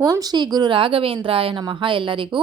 ಓಂ ಶ್ರೀ ಗುರು ರಾಘವೇಂದ್ರಾಯ ನಮಃ ಎಲ್ಲರಿಗೂ.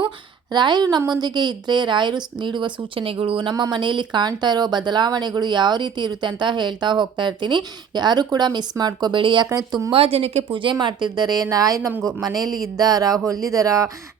ರಾಯರು ನಮ್ಮೊಂದಿಗೆ ಇದ್ದರೆ ರಾಯರು ನೀಡುವ ಸೂಚನೆಗಳು, ನಮ್ಮ ಮನೆಯಲ್ಲಿ ಕಾಣ್ತಾ ಇರೋ ಬದಲಾವಣೆಗಳು ಯಾವ ರೀತಿ ಇರುತ್ತೆ ಅಂತ ಹೇಳ್ತಾ ಹೋಗ್ತಾ ಇರ್ತೀನಿ. ಯಾರು ಕೂಡ ಮಿಸ್ ಮಾಡ್ಕೋಬೇಡಿ. ಯಾಕಂದರೆ ತುಂಬ ಜನಕ್ಕೆ ಪೂಜೆ ಮಾಡ್ತಿದ್ದಾರೆ ನಾಯಿ ನಮ್ಗೆ ಮನೆಯಲ್ಲಿ ಇದ್ದಾರಾ? ಹೊಲಿದಾರ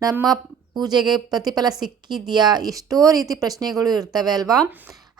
ನಮ್ಮ ಪೂಜೆಗೆ ಪ್ರತಿಫಲ ಸಿಕ್ಕಿದೆಯಾ? ಎಷ್ಟೋ ರೀತಿ ಪ್ರಶ್ನೆಗಳು ಇರ್ತವೆ ಅಲ್ವಾ?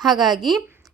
ಹಾಗಾಗಿ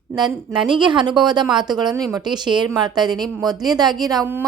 ನನ್, ನನಗೆ ಅನುಭವದ ಮಾತುಗಳನ್ನು ನಿಮ್ಮೊಟ್ಟಿಗೆ ಶೇರ್ ಮಾಡ್ತಾ ಇದ್ದೀನಿ. ಮೊದಲನೇದಾಗಿ ನಮ್ಮ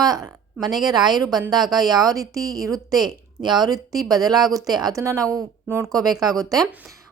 ಮನೆಗೆ ರಾಯರು ಬಂದಾಗ ಯಾವ ರೀತಿ ಇರುತ್ತೆ, ಯಾವ ರೀತಿ ಬದಲಾಗುತ್ತೆ ಅದನ್ನು ನಾವು ನೋಡ್ಕೋಬೇಕಾಗುತ್ತೆ.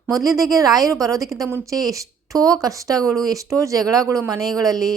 ಮೊದಲಿದ್ದಾಗೆ ರಾಯರು ಬರೋದಕ್ಕಿಂತ ಮುಂಚೆ ಎಷ್ಟೋ ಕಷ್ಟಗಳು, ಎಷ್ಟೋ ಜಗಳಗಳು ಮನೆಗಳಲ್ಲಿ.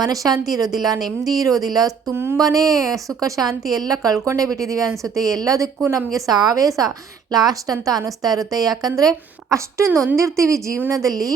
ಮನಃಶಾಂತಿ ಇರೋದಿಲ್ಲ, ನೆಮ್ಮದಿ ಇರೋದಿಲ್ಲ ತುಂಬಾ ಸುಖ, ಶಾಂತಿ ಎಲ್ಲ ಕಳ್ಕೊಂಡೇ ಬಿಟ್ಟಿದ್ದೀವಿ ಅನಿಸುತ್ತೆ. ಎಲ್ಲದಕ್ಕೂ ನಮಗೆ ಸಾವೇ ಸಾ, ಲಾಸ್ಟ್ ಅಂತ ಅನ್ನಿಸ್ತಾ ಇರುತ್ತೆ. ಯಾಕಂದರೆ ಅಷ್ಟು ನೊಂದಿರ್ತೀವಿ ಜೀವನದಲ್ಲಿ.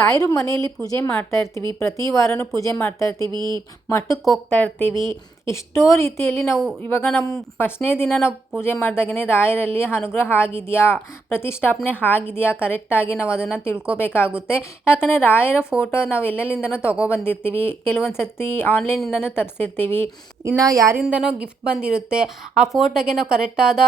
ರಾಯರು ಮನೆಯಲ್ಲಿ ಪೂಜೆ ಮಾಡ್ತಾ ಇರ್ತೀವಿ, ಪ್ರತಿ ವಾರನೂ ಪೂಜೆ ಮಾಡ್ತಾ ಇರ್ತೀವಿ, ಮಠಕ್ಕೆ ಹೋಗ್ತಾ ಇರ್ತೀವಿ. ಎಷ್ಟೋ ರೀತಿಯಲ್ಲಿ ನಾವು ಇವಾಗ ನಮ್ಮ ಫಸ್ಟ್ನೇ ದಿನ ನಾವು ಪೂಜೆ ಮಾಡಿದಾಗೇ ರಾಯರಲ್ಲಿ ಅನುಗ್ರಹ ಆಗಿದೆಯಾ, ಪ್ರತಿಷ್ಠಾಪನೆ ಆಗಿದೆಯಾ ಕರೆಕ್ಟಾಗಿ ನಾವು ಅದನ್ನು ತಿಳ್ಕೊಬೇಕಾಗುತ್ತೆ. ಯಾಕಂದರೆ ರಾಯರ ಫೋಟೋ ನಾವು ಎಲ್ಲೆಲ್ಲಿಂದನೋ ತೊಗೊಬಂದಿರ್ತೀವಿ ಕೆಲವೊಂದು ಸರ್ತಿ ಆನ್ಲೈನಿಂದನೂ ತರಿಸಿರ್ತೀವಿ. ಇನ್ನು ಯಾರಿಂದನೋ ಗಿಫ್ಟ್ ಬಂದಿರುತ್ತೆ, ಆ ಫೋಟೋಗೆ ನಾವು ಕರೆಕ್ಟಾದ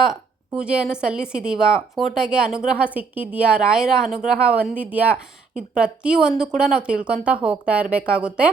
ಪೂಜೆಯನ್ನು ಸಲ್ಲಿಸಿದ್ದೀವಾ ಫೋಟೋಗೆ ಅನುಗ್ರಹ ಸಿಕ್ಕಿದೆಯಾ, ರಾಯರ ಅನುಗ್ರಹ ಹೊಂದಿದೆಯಾ, ಇದು ಪ್ರತಿಯೊಂದು ಕೂಡ ನಾವು ತಿಳ್ಕೊತಾ ಹೋಗ್ತಾ ಇರಬೇಕಾಗುತ್ತೆ.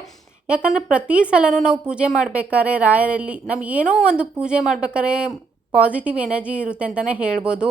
ಯಾಕಂದರೆ ಪ್ರತಿ ಸಲವೂ ನಾವು ಪೂಜೆ ಮಾಡಬೇಕಾದ್ರೆ ರಾಯರಲ್ಲಿ ನಮ್ಗೆ ಏನೋ ಒಂದು ಪೂಜೆ ಮಾಡ್ಬೇಕಾದ್ರೆ ಪಾಸಿಟಿವ್ ಎನರ್ಜಿ ಇರುತ್ತೆ ಅಂತಲೇ ಹೇಳ್ಬೋದು.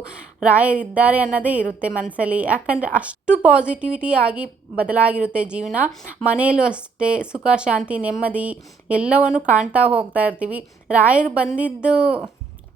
ರಾಯರಿದ್ದಾರೆ ಅನ್ನೋದೇ ಇರುತ್ತೆ ಮನಸ್ಸಲ್ಲಿ ಯಾಕಂದರೆ ಅಷ್ಟು ಪಾಸಿಟಿವಿಟಿ ಆಗಿ ಬದಲಾಗಿರುತ್ತೆ ಜೀವನ. ಮನೆಯಲ್ಲೂ ಅಷ್ಟೇ ಸುಖ, ಶಾಂತಿ, ನೆಮ್ಮದಿ ಎಲ್ಲವನ್ನು ಕಾಣ್ತಾ ಹೋಗ್ತಾ ಇರ್ತೀವಿ. ರಾಯರು ಬಂದಿದ್ದು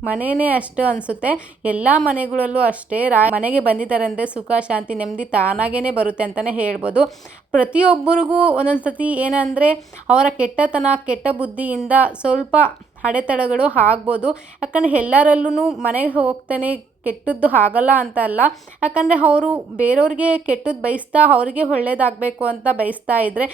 ಮನೆಯೇ ಅಷ್ಟು ಅನಿಸುತ್ತೆ. ಎಲ್ಲ ಮನೆಗಳಲ್ಲೂ ಅಷ್ಟೇ ರಾ, ಮನೆಗೆ ಬಂದಿದ್ದಾರೆ ಅಂದರೆ ಸುಖ, ಶಾಂತಿ, ನೆಮ್ಮದಿ ತಾನಾಗೇ ಬರುತ್ತೆ ಅಂತಲೇ ಹೇಳ್ಬೋದು. ಪ್ರತಿಯೊಬ್ಬರಿಗೂ ಒಂದೊಂದು ಸತಿ ಏನಂದರೆ ಅವರ ಕೆಟ್ಟತನ, ಕೆಟ್ಟ ಬುದ್ಧಿಯಿಂದ ಸ್ವಲ್ಪ ಅಡೆತಡೆಗಳು ಆಗ್ಬೋದು. ಯಾಕಂದರೆ ಎಲ್ಲರಲ್ಲೂ ಮನೆಗೆ ಹೋಗ್ತಾನೆ ಕೆಟ್ಟದ್ದು ಆಗಲ್ಲ ಅಂತ ಅಲ್ಲ. ಯಾಕಂದರೆ ಅವರು ಬೇರೆಯವ್ರಿಗೆ ಕೆಟ್ಟದ್ದು ಬಯಸ್ತಾ ಅವರಿಗೆ ಒಳ್ಳೇದಾಗಬೇಕು ಅಂತ ಬಯಸ್ತಾ ಇದ್ದರೆ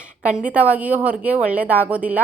ಖಂಡಿತವಾಗಿಯೂ ಅವ್ರಿಗೆ ಒಳ್ಳೇದಾಗೋದಿಲ್ಲ.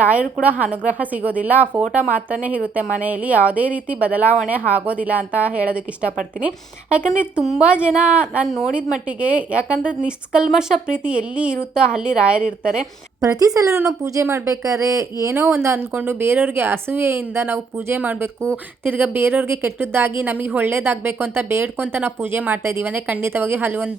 ರಾಯರು ಕೂಡ ಅನುಗ್ರಹ ಸಿಗೋದಿಲ್ಲ. ಆ ಫೋಟೋ ಮಾತ್ರನೇ ಇರುತ್ತೆ ಮನೆಯಲ್ಲಿ. ಯಾವುದೇ ರೀತಿ ಬದಲಾವಣೆ ಆಗೋದಿಲ್ಲ ಅಂತ ಹೇಳೋದಕ್ಕೆ ಇಷ್ಟಪಡ್ತೀನಿ. ಯಾಕಂದರೆ ತುಂಬ ಜನ ನಾನು ನೋಡಿದ ಮಟ್ಟಿಗೆ, ಯಾಕಂದರೆ ನಿಷ್ಕಲ್ಮಶ ಪ್ರೀತಿ ಎಲ್ಲಿ ಇರುತ್ತೋ ಅಲ್ಲಿ ರಾಯರು ಇರ್ತಾರೆ. ಪ್ರತಿ ಸಲನೂ ಪೂಜೆ ಮಾಡಬೇಕಾದ್ರೆ ಏನೋ ಒಂದು ಅಂದ್ಕೊಂಡು ಬೇರೆಯವ್ರಿಗೆ ಅಸೂಯೆಯಿಂದ ನಾವು ಪೂಜೆ ಮಾಡಬೇಕು. ತಿರ್ಗಿ ಬೇರೆಯವ್ರಿಗೆ ಕೆಟ್ಟದ್ದಾಗಿ ನಮಗೆ ಒಳ್ಳೇದಾಗಬೇಕು ಅಂತ ಬೇಡ್ಕೊಂತ ನಾವು ಪೂಜೆ ಮಾಡ್ತಾ ಇದ್ದೀವಿ ಅಂದರೆ ಖಂಡಿತವಾಗಿ ಅಲ್ಲಿ ಒಂದು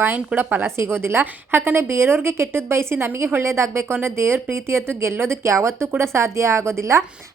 ಪಾಯಿಂಟ್ ಕೂಡ ಫಲ ಸಿಗೋದಿಲ್ಲ. ಯಾಕಂದರೆ ಬೇರೆಯವ್ರಿಗೆ ಕೆಟ್ಟದ್ದು ಬಯಸಿ ನಮಗೆ ಒಳ್ಳೇದಾಗಬೇಕು ಅಂದರೆ ದೇವ್ರ ಪ್ರೀತಿಯತ್ತು ಗೆಲ್ಲೋದಕ್ಕೆ ಯಾವತ್ತೂ ಕೂಡ ಸಾಧ್ಯ ಆಗೋದಿಲ್ಲ.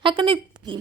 ಯಾಕಂದರೆ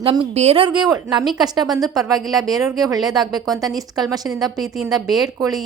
ನಮಗೆ ಬೇರೆಯವ್ರಿಗೆ ನಮಗೆ ಕಷ್ಟ ಬಂದರೂ ಪರವಾಗಿಲ್ಲ, ಬೇರೆಯವ್ರಿಗೆ ಒಳ್ಳೇದಾಗಬೇಕು ಅಂತ ನಿಷ್ಕಲ್ಮಶದಿಂದ ಪ್ರೀತಿಯಿಂದ, ಬೇಡ್ಕೊಳ್ಳಿ.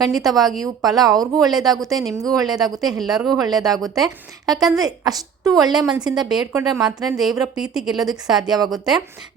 ಖಂಡಿತವಾಗಿಯೂ ಫಲ ಅವ್ರಿಗೂ ಒಳ್ಳೆಯದಾಗುತ್ತೆ ನಿಮಗೂ ಒಳ್ಳೆಯದಾಗುತ್ತೆ ಎಲ್ಲರಿಗೂ ಒಳ್ಳೆಯದಾಗುತ್ತೆ ಯಾಕಂದರೆ ಅಷ್ಟು ಒಳ್ಳೆ ಮನಸ್ಸಿಂದ ಬೇಡ್ಕೊಂಡ್ರೆ ಮಾತ್ರ ದೇವರ ಪ್ರೀತಿ ಗೆಲ್ಲೋದಕ್ಕೆ ಸಾಧ್ಯವಾಗುತ್ತೆ.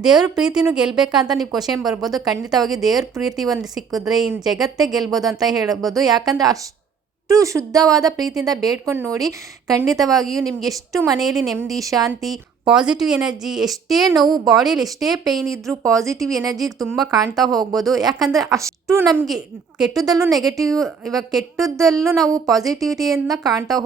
ದೇವ್ರ ಪ್ರೀತಿನೂ ಗೆಲ್ಲಬೇಕಂತ ನೀವು ಕ್ವಶನ್ ಬರ್ಬೋದು. ಖಂಡಿತವಾಗಿ ದೇವ್ರ ಪ್ರೀತಿ ಒಂದು ಸಿಕ್ಕಿದ್ರೆ ಇನ್ನು ಜಗತ್ತೇ ಗೆಲ್ಬೋದು ಅಂತ ಹೇಳ್ಬೋದು. ಯಾಕಂದರೆ ಅಷ್ಟು ಶುದ್ಧವಾದ ಪ್ರೀತಿಯಿಂದ ಬೇಡ್ಕೊಂಡು ನೋಡಿ ಖಂಡಿತವಾಗಿಯೂ ನಿಮ್ಗೆ ಎಷ್ಟು ಮನೆಯಲ್ಲಿ ನೆಮ್ಮದಿ, ಶಾಂತಿ ಪಾಸಿಟಿವ್ ಎನರ್ಜಿ, ಎಷ್ಟೇ ನೋವು, ಬಾಡಿಯಲ್ಲಿ ಎಷ್ಟೇ ಪೇಯ್ನ್ ಇದ್ದರೂ ಪಾಸಿಟಿವ್ ಎನರ್ಜಿ ತುಂಬ ಕಾಣ್ತಾ ಹೋಗ್ಬೋದು. ಯಾಕಂದರೆ ಅಷ್ಟು ನಮಗೆ ಕೆಟ್ಟದ್ದಲ್ಲೂ ನೆಗೆಟಿವ್ ಇವಾಗ ಕೆಟ್ಟದ್ದಲ್ಲೂ ನಾವು ಪಾಸಿಟಿವಿಟಿಯನ್ನು ಕಾಣ್ತಾ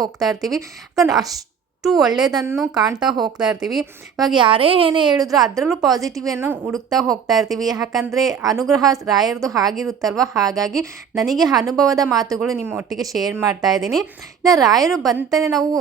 ಹೋಗ್ತಾ ಇರ್ತೀವಿ. ಯಾಕಂದರೆ ಅಷ್ಟು ಒಳ್ಳೆಯದನ್ನು ಕಾಣ್ತಾ ಹೋಗ್ತಾ ಇರ್ತೀವಿ. ಇವಾಗ ಯಾರೇ ಏನೇ ಹೇಳಿದ್ರು ಅದರಲ್ಲೂ ಪಾಸಿಟಿವನ್ನು ಹುಡುಕ್ತಾ ಹೋಗ್ತಾ ಇರ್ತೀವಿ. ಯಾಕಂದರೆ ಅನುಗ್ರಹ ರಾಯರದು ಆಗಿರುತ್ತಲ್ವ ಹಾಗಾಗಿ ನನಗೆ ಅನುಭವದ ಮಾತುಗಳು ನಿಮ್ಮ ಒಟ್ಟಿಗೆ ಶೇರ್ ಮಾಡ್ತಾ ಇದ್ದೀನಿ. ಇನ್ನು ರಾಯರು ಬಂತಲೇ ನಾವು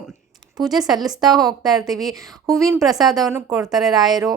ಪೂಜೆ ಸಲ್ಲಿಸ್ತಾ ಹೋಗ್ತಾ ಇರ್ತೀವಿ. ಹೂವಿನ ಪ್ರಸಾದವನ್ನು ಕೊಡ್ತಾರೆ ರಾಯರು.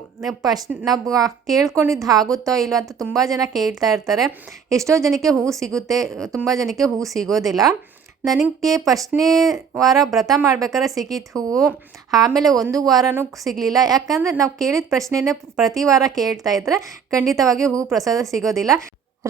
ಫಸ್ಟ್ ನಾವು ಕೇಳ್ಕೊಂಡಿದ್ದು ಆಗುತ್ತೋ ಇಲ್ಲೋ ಅಂತ ತುಂಬ ಜನ ಕೇಳ್ತಾ ಇರ್ತಾರೆ. ಎಷ್ಟೋ ಜನಕ್ಕೆ ಹೂ ಸಿಗುತ್ತೆ, ತುಂಬ ಜನಕ್ಕೆ ಹೂ ಸಿಗೋದಿಲ್ಲ. ನನಗೆ ಫಸ್ಟ್ನೇ ವಾರ ವ್ರತ ಮಾಡ್ಬೇಕಾದ್ರೆ ಸಿಕ್ಕಿತ್ತು ಹೂವು. ಆಮೇಲೆ ಒಂದು ವಾರನೂ ಸಿಗಲಿಲ್ಲ. ಯಾಕಂದರೆ ನಾವು ಕೇಳಿದ ಪ್ರಶ್ನೆನೇ ಪ್ರತಿ ವಾರ ಕೇಳ್ತಾ ಇದ್ದರೆ ಖಂಡಿತವಾಗಿ ಹೂ ಪ್ರಸಾದ ಸಿಗೋದಿಲ್ಲ.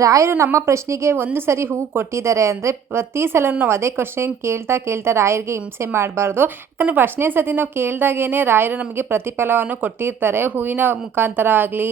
ರಾಯರು ನಮ್ಮ ಪ್ರಶ್ನೆಗೆ ಒಂದು ಸರಿ ಹೂ ಕೊಟ್ಟಿದ್ದಾರೆ ಅಂದರೆ ಪ್ರತಿ ಸಲ ನಾವು ಅದೇ ಕ್ವಶನ್ ಕೇಳ್ತಾ ಕೇಳ್ತಾ ರಾಯರಿಗೆ ಹಿಂಸೆ ಮಾಡಬಾರ್ದು. ಯಾಕಂದರೆ ಫಸ್ಟ್ನೇ ಸತಿ ನಾವು ಕೇಳಿದಾಗೇ ರಾಯರು ನಮಗೆ ಪ್ರತಿಫಲವನ್ನು ಕೊಟ್ಟಿರ್ತಾರೆ. ಹೂವಿನ ಮುಖಾಂತರ ಆಗಲಿ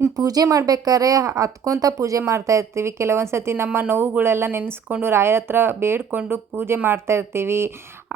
ಇನ್ನು ಪೂಜೆ ಮಾಡಬೇಕಾದ್ರೆ ಹತ್ಕೊತ ಪೂಜೆ ಮಾಡ್ತಾ ಇರ್ತೀವಿ. ಕೆಲವೊಂದು ಸತಿ ನಮ್ಮ ನೋವುಗಳೆಲ್ಲ ನೆನೆಸ್ಕೊಂಡು ರಾಯರ ಹತ್ರ ಬೇಡ್ಕೊಂಡು ಪೂಜೆ ಮಾಡ್ತಾ ಇರ್ತೀವಿ.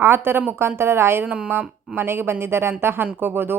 ಆ ಥರ ಮುಖಾಂತರ ರಾಯರು ನಮ್ಮ ಮನೆಗೆ ಬಂದಿದ್ದಾರೆ ಅಂತ ಅಂದ್ಕೋಬೋದು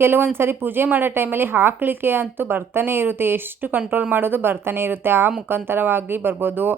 ಕೆಲವೊಂದು ಸರಿ ಪೂಜೆ ಮಾಡೋ ಟೈಮಲ್ಲಿ ಹಾಕಲಿಕ್ಕೆ ಅಂತೂ ಬರ್ತಾನೆ ಇರುತ್ತೆ. ಎಷ್ಟು ಕಂಟ್ರೋಲ್ ಮಾಡೋದು ಬರ್ತಾನೆ ಇರುತ್ತೆ. ಆ ಮುಖಾಂತರವಾಗಿ ಬರ್ಬೋದು.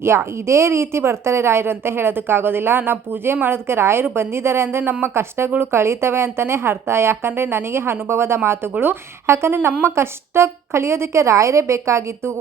ಯಾ, ಇದೇ ರೀತಿ ಬರ್ತಾರೆ ರಾಯರು ಅಂತ ಹೇಳೋದಕ್ಕಾಗೋದಿಲ್ಲ. ನಾವು ಪೂಜೆ ಮಾಡೋದಕ್ಕೆ ರಾಯರು ಬಂದಿದ್ದಾರೆ ಅಂದರೆ ನಮ್ಮ ಕಷ್ಟಗಳು ಕಳೀತವೆ ಅಂತಲೇ ಅರ್ಥ. ಯಾಕಂದರೆ ನನಗೆ ಅನುಭವದ ಮಾತುಗಳು. ಯಾಕಂದರೆ ನಮ್ಮ ಕಷ್ಟ ಕಳಿಯೋದಕ್ಕೆ ರಾಯರೇ ಬೇಕಾಗಿತ್ತು.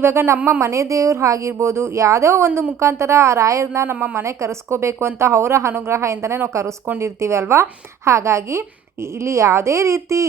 ಇವಾಗ ನಮ್ಮ ಮನೆ ದೇವ್ರು ಆಗಿರ್ಬೋದು, ಯಾವುದೋ ಒಂದು ಮುಖಾಂತರ ಆ ರಾಯರನ್ನ ನಮ್ಮ ಮನೆ ಕರೆಸ್ಕೋಬೇಕು ಅಂತ ಅವರ ಅನುಗ್ರಹದಿಂದನೇ ನಾವು ಕರೆಸ್ಕೊಂಡಿರ್ತೀವಿ ಅಲ್ವಾ? ಹಾಗಾಗಿ ಇಲ್ಲಿ ಯಾವುದೇ ರೀತಿ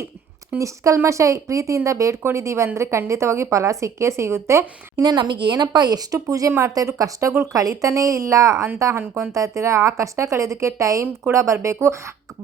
ನಿಷ್ಕಲ್ಮಶ ಪ್ರೀತಿಯಿಂದ ಬೇಡ್ಕೊಂಡಿದ್ದೀವಿ ಅಂದರೆ ಖಂಡಿತವಾಗಿ ಫಲ ಸಿಕ್ಕೇ ಸಿಗುತ್ತೆ. ಇನ್ನು ನಮಗೇನಪ್ಪ, ಎಷ್ಟು ಪೂಜೆ ಮಾಡ್ತಾಯಿದ್ರು ಕಷ್ಟಗಳು ಕಳೀತಾನೇ ಇಲ್ಲ ಅಂತ ಅನ್ಕೊತಾ ಇರ್ತೀರ? ಆ ಕಷ್ಟ ಕಳೆಯೋದಕ್ಕೆ ಟೈಮ್ ಕೂಡ ಬರಬೇಕು.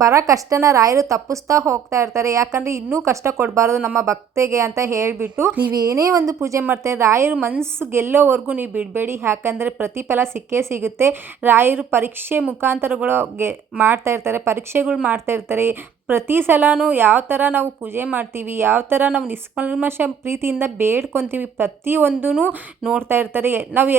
ಬರೋ ಕಷ್ಟನ ರಾಯರು ತಪ್ಪಿಸ್ತಾ ಹೋಗ್ತಾ ಇರ್ತಾರೆ. ಯಾಕಂದರೆ ಇನ್ನೂ ಕಷ್ಟ ಕೊಡಬಾರ್ದು ನಮ್ಮ ಭಕ್ತೆಗೆ ಅಂತ ಹೇಳಿಬಿಟ್ಟು ನೀವೇನೇ ಒಂದು ಪೂಜೆ ಮಾಡ್ತಾರೆ ರಾಯರು ಮನಸ್ಸು ಗೆಲ್ಲೋವರೆಗೂ ನೀವು ಬಿಡಬೇಡಿ. ಯಾಕಂದರೆ ಪ್ರತಿಫಲ ಸಿಕ್ಕೇ ಸಿಗುತ್ತೆ. ರಾಯರು ಪರೀಕ್ಷೆ ಮುಖಾಂತರಗಳು ಗೆ, ಮಾಡ್ತಾ ಇರ್ತಾರೆ, ಪರೀಕ್ಷೆಗಳು ಮಾಡ್ತಾ ಇರ್ತಾರೆ. ಪ್ರತಿ ಸಲನೂ ಯಾವ ಥರ ನಾವು ಪೂಜೆ ಮಾಡ್ತೀವಿ, ಯಾವ ಥರ ನಾವು ನಿಷ್ಕಲ್ಮಶ ಪ್ರೀತಿಯಿಂದ ಬೇಡ್ಕೊತೀವಿ ಪ್ರತಿಯೊಂದೂ ನೋಡ್ತಾ ಇರ್ತಾರೆ. ನಾವು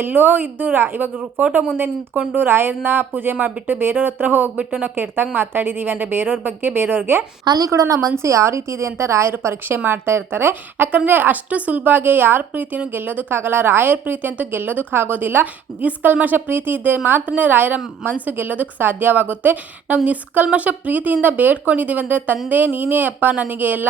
ಎಲ್ಲೋ ಇದ್ದು ರಾ, ಇವಾಗ ಫೋಟೋ ಮುಂದೆ ನಿಂತ್ಕೊಂಡು ರಾಯರನ್ನ ಪೂಜೆ ಮಾಡಿಬಿಟ್ಟು ಬೇರೆಯವ್ರ ಹತ್ರ ಹೋಗ್ಬಿಟ್ಟು ನಾವು ಕೆಡ್ತಾಗಿ ಮಾತಾಡಿದ್ದೀವಿ ಅಂದರೆ ಬೇರೆಯವ್ರ ಬಗ್ಗೆ ಬೇರೆಯವ್ರಿಗೆ, ಅಲ್ಲಿ ಕೂಡ ನಮ್ಮ ಮನಸ್ಸು ಯಾವ ರೀತಿ ಇದೆ ಅಂತ ರಾಯರು ಪರೀಕ್ಷೆ ಮಾಡ್ತಾ ಇರ್ತಾರೆ. ಯಾಕಂದರೆ ಅಷ್ಟು ಸುಲಭವಾಗಿ ಯಾರ ಪ್ರೀತಿನೂ ಗೆಲ್ಲೋದಕ್ಕಾಗಲ್ಲ, ರಾಯರ ಪ್ರೀತಿ ಅಂತೂ ಗೆಲ್ಲೋದಕ್ಕಾಗೋದಿಲ್ಲ. ನಿಷ್ಕಲ್ಮಶ ಪ್ರೀತಿ ಇದ್ದರೆ ಮಾತ್ರ ರಾಯರ ಮನಸ್ಸು ಗೆಲ್ಲೋದಕ್ಕೆ ಸಾಧ್ಯವಾಗುತ್ತೆ. ನಾವು ನಿಷ್ಕಲ್ಮಶ ಪ್ರೀತಿಯಿಂದ ಬೇಡ್ಕೊಂಡಿದ್ದೀವಿ ಅಂದರೆ ತಂದೆ, ನೀನೇ ಅಪ್ಪ, ನನಗೆ ಎಲ್ಲ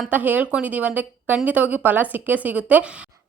ಅಂತ ಹೇಳ್ಕೊಂಡಿದ್ದೀವಿ ಅಂದರೆ ಖಂಡಿತವಾಗಿ ಫಲ ಸಿಕ್ಕೇ ಸಿಗುತ್ತೆ.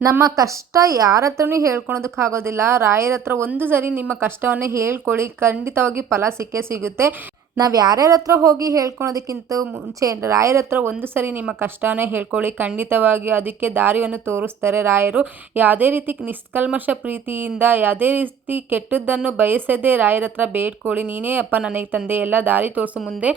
ನಮ್ಮ ಕಷ್ಟ ಯಾರ ಹತ್ರನೂ ಹೇಳ್ಕೊಳೋದಕ್ಕಾಗೋದಿಲ್ಲ. ರಾಯರ ಹತ್ರ ಒಂದು ಸರಿ ನಿಮ್ಮ ಕಷ್ಟವನ್ನು ಹೇಳ್ಕೊಳ್ಳಿ. ಖಂಡಿತವಾಗಿ ಫಲ ಸಿಕ್ಕೇ ಸಿಗುತ್ತೆ. ನಾವು ಯಾರ್ಯಾರ ಹತ್ರ ಹೋಗಿ ಹೇಳ್ಕೊಳೋದಕ್ಕಿಂತ ಮುಂಚೆ ರಾಯರ ಹತ್ರ ಒಂದು ಸರಿ ನಿಮ್ಮ ಕಷ್ಟನೇ ಹೇಳ್ಕೊಳ್ಳಿ. ಖಂಡಿತವಾಗಿ ಅದಕ್ಕೆ ದಾರಿಯನ್ನು ತೋರಿಸ್ತಾರೆ ರಾಯರು. ಯಾವುದೇ ರೀತಿ ನಿಷ್ಕಲ್ಮಶ ಪ್ರೀತಿಯಿಂದ, ಯಾವುದೇ ರೀತಿ ಕೆಟ್ಟದ್ದನ್ನು ಬಯಸದೆ ರಾಯರ ಹತ್ರ ಬೇಡ್ಕೊಳ್ಳಿ. ನೀನೇ ಅಪ್ಪ, ನನಗೆ ತಂದೆ, ಎಲ್ಲ ದಾರಿ ತೋರಿಸು ಮುಂದೆ.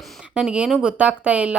ನನಗೇನು ಗೊತ್ತಾಗ್ತಾ ಇಲ್ಲ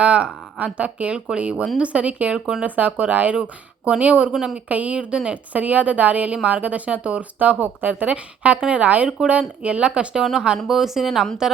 ಅಂತ ಕೇಳ್ಕೊಳ್ಳಿ. ಒಂದು ಸರಿ ಕೇಳ್ಕೊಂಡ್ರೆ ಸಾಕು. ರಾಯರು ಕೊನೆಯವರೆಗೂ ನಮಗೆ ಕೈ ಹಿಡಿದು ನೆ ಸರಿಯಾದ ದಾರಿಯಲ್ಲಿ ಮಾರ್ಗದರ್ಶನ ತೋರಿಸ್ತಾ ಹೋಗ್ತಾ ಇರ್ತಾರೆ. ಯಾಕಂದರೆ ರಾಯರು ಕೂಡ ಎಲ್ಲ ಕಷ್ಟವನ್ನು ಅನುಭವಿಸಿನೇ ನಮ್ಮ ಥರ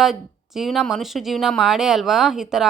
ಜೀವನ, ಮನುಷ್ಯ ಜೀವನ ಮಾಡೇ ಅಲ್ವಾ? ಈ ಥರ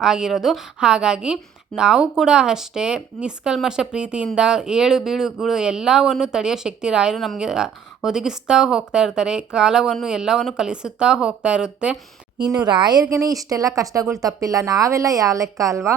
ಆಗಿರೋದು. ಹಾಗಾಗಿ ನಾವು ಕೂಡ ಅಷ್ಟೇ ನಿಷ್ಕಲ್ಮಶ ಪ್ರೀತಿಯಿಂದ ಏಳು ಬೀಳುಗಳು ಎಲ್ಲವನ್ನು ತಡೆಯೋ ಶಕ್ತಿ ರಾಯರು ನಮಗೆ ಒದಗಿಸ್ತಾ ಹೋಗ್ತಾ ಇರ್ತಾರೆ. ಕಾಲವನ್ನು ಎಲ್ಲವನ್ನು ಕಲಿಸುತ್ತಾ ಹೋಗ್ತಾ ಇರುತ್ತೆ. ಇನ್ನು ರಾಯರಿಗೇ ಇಷ್ಟೆಲ್ಲ ಕಷ್ಟಗಳು ತಪ್ಪಿಲ್ಲ. ನಾವೆಲ್ಲ ಯಾಲೆಕ್ಕ ಅಲ್ವಾ?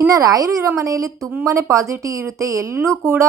ಇನ್ನು ರಾಯರು ಇರೋ ಮನೆಯಲ್ಲಿ ತುಂಬಾ ಪಾಸಿಟಿವ್ ಇರುತ್ತೆ. ಎಲ್ಲೂ ಕೂಡ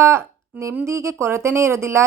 ನೆಮ್ಮದಿಗೆ ಕೊರತೆನೇ ಇರೋದಿಲ್ಲ.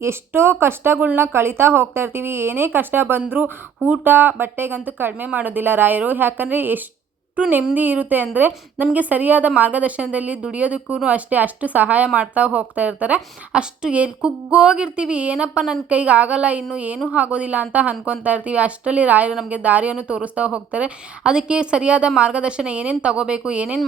ಎಷ್ಟೋ ಕಷ್ಟಗಳನ್ನ ಕಳೀತಾ ಹೋಗ್ತಾ ಇರ್ತೀವಿ. ಏನೇ ಕಷ್ಟ ಬಂದರೂ ಊಟ ಬಟ್ಟೆಗಂತೂ ಕಡಿಮೆ ಮಾಡೋದಿಲ್ಲ ರಾಯರು. ಯಾಕಂದರೆ ಎಷ್ಟು ನೆಮ್ಮದಿ ಇರುತ್ತೆ ಅಂದರೆ ನಮಗೆ ಸರಿಯಾದ ಮಾರ್ಗದರ್ಶನದಲ್ಲಿ ದುಡಿಯೋದಕ್ಕೂ ಅಷ್ಟೇ ಅಷ್ಟು ಸಹಾಯ ಮಾಡ್ತಾ ಹೋಗ್ತಾ ಇರ್ತಾರೆ. ಅಷ್ಟು ಎಲ್ಲಿ ಕುಗ್ಗೋಗಿರ್ತೀವಿ, ಏನಪ್ಪ ನನ್ನ ಕೈಗೆ ಆಗಲ್ಲ, ಇನ್ನು ಏನೂ ಆಗೋದಿಲ್ಲ ಅಂತ ಅನ್ಕೊತಾ ಇರ್ತೀವಿ. ಅಷ್ಟರಲ್ಲಿ ರಾಯರು ನಮಗೆ ದಾರಿಯನ್ನು ತೋರಿಸ್ತಾ ಹೋಗ್ತಾರೆ. ಅದಕ್ಕೆ ಸರಿಯಾದ ಮಾರ್ಗದರ್ಶನ ಏನೇನು ತಗೋಬೇಕು, ಏನೇನು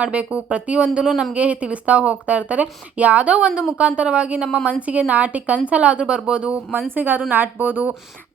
ಮಾಡಬೇಕು ಪ್ರತಿಯೊಂದೂ ನಮಗೆ ತಿಳಿಸ್ತಾ ಹೋಗ್ತಾ ಇರ್ತಾರೆ. ಯಾವುದೋ ಒಂದು ಮುಖಾಂತರವಾಗಿ ನಮ್ಮ ಮನಸ್ಸಿಗೆ ನಾಟಿ ಕನಸಲ್ಲಾದರೂ ಬರ್ಬೋದು ಮನಸ್ಸಿಗಾದ್ರೂ ನಾಟ್ಬೋದು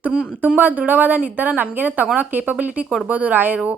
ತುಮ್, ತುಂಬ ದೃಢವಾದ ನಿರ್ಧಾರ ನಮಗೇನೆ ತಗೊಳೋ ಕೇಪಬಿಲಿಟಿ ಕೊಡ್ಬೋದು ರಾಯರು.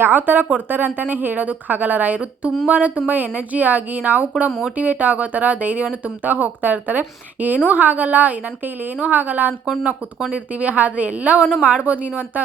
ಯಾವ ಥರ ಕೊಡ್ತಾರೆ ಅಂತಲೇ ಹೇಳೋದಕ್ಕಾಗಲ್ಲ ರಾಯರು. ತುಂಬಾ ತುಂಬ ಎನರ್ಜಿ ಆಗಿ ನಾವು ಕೂಡ ಮೋಟಿವೇಟ್ ಆಗೋ ಥರ ಧೈರ್ಯವನ್ನು ತುಂಬ್ತಾ ಹೋಗ್ತಾ ಇರ್ತಾರೆ. ಏನೂ ಆಗಲ್ಲ ನನ್ನ ಕೈಲಿ ಏನೂ ಆಗಲ್ಲ ಅಂದ್ಕೊಂಡು ನಾವು ಕುತ್ಕೊಂಡಿರ್ತೀವಿ, ಆದರೆ ಎಲ್ಲವನ್ನು ಮಾಡ್ಬೋದು ನೀನು ಅಂತ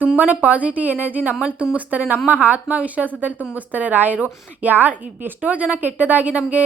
ತುಂಬಾ ಪಾಸಿಟಿವ್ ಎನರ್ಜಿ ನಮ್ಮಲ್ಲಿ ತುಂಬಿಸ್ತಾರೆ, ನಮ್ಮ ಆತ್ಮವಿಶ್ವಾಸದಲ್ಲಿ ತುಂಬಿಸ್ತಾರೆ ರಾಯರು. ಯಾರು ಎಷ್ಟೋ ಜನ ಕೆಟ್ಟದಾಗಿ ನಮಗೆ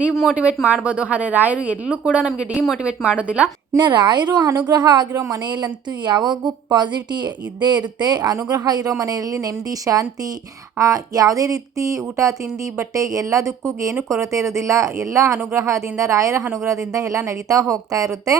ಡಿಮೋಟಿವೇಟ್ ಮಾಡ್ಬೋದು, ಆದರೆ ರಾಯರು ಎಲ್ಲೂ ಕೂಡ ನಮಗೆ ಡಿಮೋಟಿವೇಟ್ ಮಾಡೋದಿಲ್ಲ. ಇನ್ನು ರಾಯರು ಅನುಗ್ರಹ ಆಗಿರೋ ಮನೆಯಲ್ಲಂತೂ ಯಾವಾಗೂ ಪಾಸಿಟಿವ್ ಇದ್ದೇ ಇರುತ್ತೆ. ಅನುಗ್ರಹ ಇರೋ ಮನೆಯಲ್ಲಿ ನೆಮ್ಮದಿ, ಶಾಂತಿ ಯಾವುದೇ ರೀತಿ ಊಟ, ತಿಂಡಿ, ಬಟ್ಟೆ ಎಲ್ಲದಕ್ಕೂ ಏನು ಕೊರತೆ ಇರೋದಿಲ್ಲ. ಎಲ್ಲ ಅನುಗ್ರಹದಿಂದ, ರಾಯರ ಅನುಗ್ರಹದಿಂದ ಎಲ್ಲ ನಡೀತಾ ಹೋಗ್ತಾ ಇರುತ್ತೆ.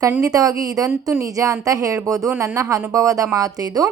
ಖಂಡಿತವಾಗಿ ಇದಂತೂ ನಿಜ ಅಂತ ಹೇಳ್ಬೋದು. ನನ್ನ ಅನುಭವದ ಮಾತು ಇದು.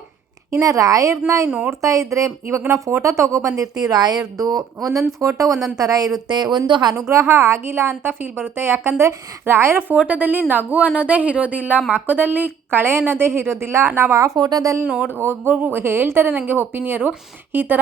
ಇನ್ನು ರಾಯರನ್ನ ನೋಡ್ತಾ ಇದ್ದರೆ ಇವಾಗ ನಾವು ಫೋಟೋ ತೊಗೊಬಂದಿರ್ತೀವಿ ರಾಯರ್ದು. ಒಂದೊಂದು ಫೋಟೋ ಒಂದೊಂದು ಥರ ಇರುತ್ತೆ. ಒಂದು ಅನುಗ್ರಹ ಆಗಿಲ್ಲ ಅಂತ ಫೀಲ್ ಬರುತ್ತೆ. ಯಾಕಂದರೆ ರಾಯರ ಫೋಟೋದಲ್ಲಿ ನಗು ಅನ್ನೋದೇ ಇರೋದಿಲ್ಲ. ಮಖದಲ್ಲಿ ಕಳೆ ಅನ್ನೋದೇ ಇರೋದಿಲ್ಲ. ನಾವು ಆ ಫೋಟೋದಲ್ಲಿ ನೋಡಿ ಒಬ್ಬೊಬ್ಬರು ಹೇಳ್ತಾರೆ ನನಗೆ ಒಪಿನಿಯರು, ಈ ಥರ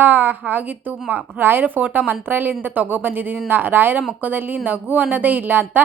ಆಗಿತ್ತು. ಮ, ರಾಯರ ಫೋಟೋ ಮಂತ್ರಾಲಯದಿಂದ ತೊಗೊಬಂದಿದ್ದೀನಿ ನಾ, ರಾಯರ ಮುಖದಲ್ಲಿ ನಗು ಅನ್ನೋದೇ ಇಲ್ಲ ಅಂತ.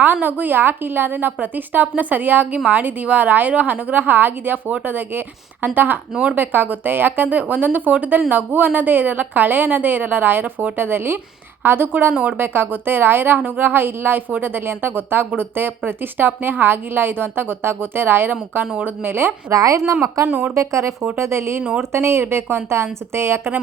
ಆ ನಗು ಯಾಕಿಲ್ಲ ಅಂದರೆ ನಾವು ಪ್ರತಿಷ್ಠಾಪನೆ ಸರಿಯಾಗಿ ಮಾಡಿದ್ದೀವ ರಾಯರ ಅನುಗ್ರಹ ಆಗಿದೆಯಾ ಫೋಟೋದಾಗೆ? ಅಂತ ನೋಡಬೇಕಾಗುತ್ತೆ. ಯಾಕಂದರೆ ಒಂದೊಂದು ಫೋಟೋದಲ್ಲಿ ನಗು ಅನ್ನೋದೇ ಇರೋಲ್ಲ, ಕಳೆ ಅನ್ನೋದೇ ಇರೋಲ್ಲ ರಾಯರ ಫೋಟೋದಲ್ಲಿ. ಅದು ಕೂಡ ನೋಡಬೇಕಾಗುತ್ತೆ. ರಾಯರ ಅನುಗ್ರಹ ಇಲ್ಲ ಈ ಫೋಟೋದಲ್ಲಿ ಅಂತ ಗೊತ್ತಾಗ್ಬಿಡುತ್ತೆ. ಪ್ರತಿಷ್ಠಾಪನೆ ಆಗಿಲ್ಲ ಇದು ಅಂತ ಗೊತ್ತಾಗುತ್ತೆ. ರಾಯರ ಮುಖ ನೋಡಿದ್ಮೇಲೆ ರಾಯರನ್ನ ಮುಖ ನೋಡ್ಬೇಕಾದ್ರೆ ಫೋಟೋದಲ್ಲಿ ನೋಡ್ತಾನೆ ಇರಬೇಕು ಅಂತ ಅನಿಸುತ್ತೆ. ಯಾಕಂದರೆ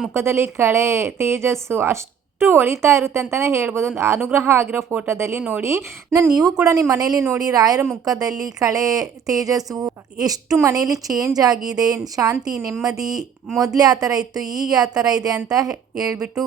ಮುಖದಲ್ಲಿ ಕಳೆ, ತೇಜಸ್ಸು ಅಷ್ಟು ಅಷ್ಟು ಒಳಿತಾ ಇರುತ್ತೆ ಅಂತಲೇ ಹೇಳ್ಬೋದು. ಒಂದು ಅನುಗ್ರಹ ಆಗಿರೋ ಫೋಟೋದಲ್ಲಿ ನೋಡಿ. ನಾನು ನೀವು ಕೂಡ ನಿಮ್ಮ ಮನೇಲಿ ನೋಡಿ ರಾಯರ ಮುಖದಲ್ಲಿ ಕಳೆ, ತೇಜಸ್ಸು ಎಷ್ಟು ಮನೇಲಿ ಚೇಂಜ್ ಆಗಿದೆ. ಶಾಂತಿ, ನೆಮ್ಮದಿ ಮೊದಲೇ ಆ ಥರ ಇತ್ತು, ಈಗ ಆ ಥರ ಇದೆ ಅಂತ ಹೇಳಿಬಿಟ್ಟು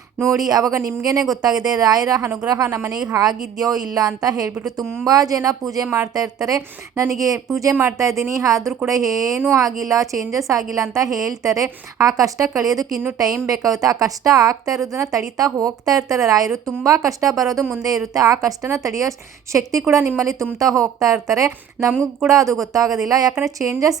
ನೋಡಿ ಆವಾಗ ನಿಮಗೇ ಗೊತ್ತಾಗಿದೆ, ರಾಯರ ಅನುಗ್ರಹ ನಮ್ಮ ಮನೆಗೆ ಆಗಿದೆಯೋ ಇಲ್ಲ ಅಂತ ಹೇಳಿಬಿಟ್ಟು ತುಂಬ ಜನ ಪೂಜೆ ಮಾಡ್ತಾ ಇರ್ತಾರೆ. ನನಗೆ ಪೂಜೆ ಮಾಡ್ತಾ ಇದ್ದೀನಿ, ಆದರೂ ಕೂಡ ಏನೂ ಆಗಿಲ್ಲ ಚೇಂಜಸ್ ಆಗಿಲ್ಲ ಅಂತ ಹೇಳ್ತಾರೆ. ಆ ಕಷ್ಟ ಕಳೆಯೋದಕ್ಕೆ ಇನ್ನೂ ಟೈಮ್ ಬೇಕಾಗುತ್ತೆ. ಆ ಕಷ್ಟ ಆಗ್ತಾ ಇರೋದನ್ನ ತಡಿತಾ ಹೋಗ್ತಾ ಇರ್ತಾರೆ ರಾಯರು. ತುಂಬ ಕಷ್ಟ ಬರೋದು ಮುಂದೆ ಇರುತ್ತೆ. ಆ ಕಷ್ಟನ ತಡೆಯೋ ಶಕ್ತಿ ಕೂಡ ನಿಮ್ಮಲ್ಲಿ ತುಂಬ್ತಾ ಹೋಗ್ತಾ ಇರ್ತಾರೆ. ನಮಗೂ ಕೂಡ ಅದು ಗೊತ್ತಾಗೋದಿಲ್ಲ. ಯಾಕಂದರೆ ಚೇಂಜಸ್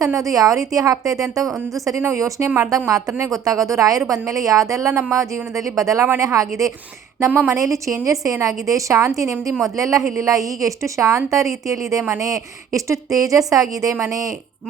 ಅನ್ನೋದು ಯಾವ ರೀತಿ ಆಗ್ತಾ ಇದೆ ಅಂತ ಒಂದು ಸರಿ ನಾವು ಯೋಚನೆ ಮಾಡಿದಾಗ ಮಾತ್ರನೇ ಗೊತ್ತಾಗೋದು. ರಾಯರು ಬಂದಮೇಲೆ ಯಾವುದೆಲ್ಲ ನಮ್ಮ ಜೀವನದಲ್ಲಿ ಬದಲಾವಣೆ ಆಗಿದೆ, ನಮ್ಮ ಮನೆಯಲ್ಲಿ ಚೇಂಜಸ್ ಏನಾಗಿದೆ, ಶಾಂತಿ, ನೆಮ್ಮದಿ ಮೊದಲೆಲ್ಲ ಇಲ್ಲಿಲ್ಲ ಈಗ ಎಷ್ಟು ಶಾಂತ ರೀತಿಯಲ್ಲಿದೆ ಮನೆ, ಎಷ್ಟು ತೇಜಸ್ಸಾಗಿದೆ ಮನೆ.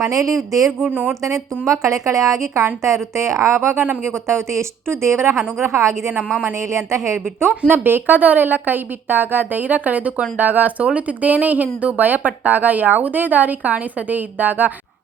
ಮನೆಯಲ್ಲಿ ದೇವ್ರುಗಳು ನೋಡ್ತಾನೆ ತುಂಬ ಕಳೆ ಆಗಿ ಕಾಣ್ತಾ ಇರುತ್ತೆ. ಆವಾಗ ನಮಗೆ ಗೊತ್ತಾಗುತ್ತೆ ಎಷ್ಟು ದೇವರ ಅನುಗ್ರಹ ಆಗಿದೆ ನಮ್ಮ ಮನೆಯಲ್ಲಿ ಅಂತ ಹೇಳಿಬಿಟ್ಟು. ಇನ್ನು ಬೇಕಾದವರೆಲ್ಲ ಕೈ ಬಿಟ್ಟಾಗ, ಧೈರ್ಯ ಕಳೆದುಕೊಂಡಾಗ, ಸೋಲುತ್ತಿದ್ದೇನೆ ಎಂದು ಭಯಪಟ್ಟಾಗ, ಯಾವುದೇ ದಾರಿ ಕಾಣಿಸದೇ ಇದ್ದಾಗ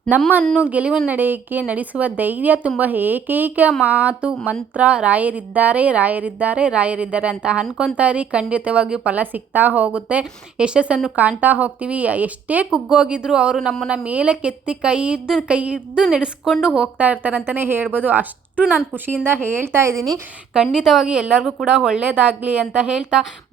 ನಮ್ಮನ್ನು ಗೆಲುವಿನೆಡೆಗೆ ನಡೆಸುವ ಧೈರ್ಯ ತುಂಬ ಏಕೈಕ ಮಾತು ಮಂತ್ರ, ರಾಯರಿದ್ದಾರೆ ರಾಯರಿದ್ದಾರೆ ರಾಯರಿದ್ದಾರೆ ಅಂತ ಅನ್ಕೊಂತಾರಿ ಖಂಡಿತವಾಗಿಯೂ ಫಲ ಸಿಗ್ತಾ ಹೋಗುತ್ತೆ. ಯಶಸ್ಸನ್ನು ಕಾಣ್ತಾ ಹೋಗ್ತೀವಿ. ಎಷ್ಟೇ ಕುಗ್ಗೋಗಿದ್ರು ಅವರು ನಮ್ಮನ್ನು ಮೇಲೆ ಕೆತ್ತಿ ಕೈ ಇದ್ದು ಕೈ ಇದ್ದು ನಡೆಸ್ಕೊಂಡು ಹೋಗ್ತಾ ಇರ್ತಾರೆ ಅಂತಲೇ ಹೇಳ್ಬೋದು. ಅಷ್ಟು ನಾನು ಖುಷಿಯಿಂದ ಹೇಳ್ತಾ ಇದ್ದೀನಿ. ಖಂಡಿತವಾಗಿ ಎಲ್ಲರಿಗೂ ಕೂಡ ಒಳ್ಳೆಯದಾಗಲಿ ಅಂತ ಹೇಳ್ತಾ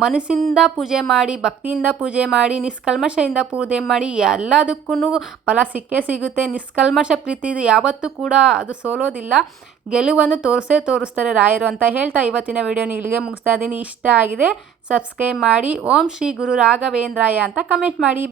ಮನಸ್ಸಿಂದ ಪೂಜೆ ಮಾಡಿ, ಭಕ್ತಿಯಿಂದ ಪೂಜೆ ಮಾಡಿ, ನಿಷ್ಕಲ್ಮಶದಿಂದ ಪೂಜೆ ಮಾಡಿ ಎಲ್ಲದಕ್ಕೂ ಫಲ ಸಿಕ್ಕೇ ಸಿಗುತ್ತೆ. ನಿಷ್ಕಲ್ಮಶ ಪ್ರೀತಿ ಯಾವತ್ತೂ ಕೂಡ ಅದು ಸೋಲೋದಿಲ್ಲ. ಗೆಲುವನ್ನು ತೋರಿಸೇ ತೋರಿಸ್ತಾರೆ ರಾಯರು ಅಂತ ಹೇಳ್ತಾ ಇವತ್ತಿನ ವಿಡಿಯೋನ ಇಲ್ಲಿಗೆ ಮುಗಿಸ್ತಾ ಇದ್ದೀನಿ. ಇಷ್ಟ ಆಗಿದೆ ಸಬ್ಸ್ಕ್ರೈಬ್ ಮಾಡಿ. ಓಂ ಶ್ರೀ ಗುರು ರಾಘವೇಂದ್ರಾಯ ಅಂತ ಕಮೆಂಟ್ ಮಾಡಿ.